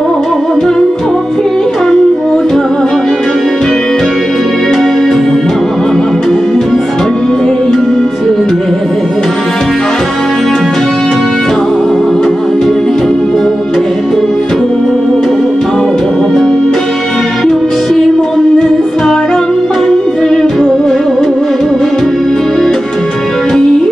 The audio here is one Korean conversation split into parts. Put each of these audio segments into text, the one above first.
달콤한 커피 한 모금.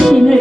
신을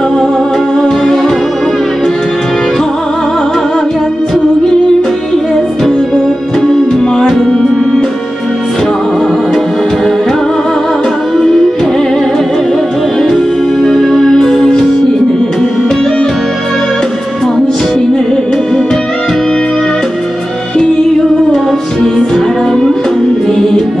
다시 사랑합니다.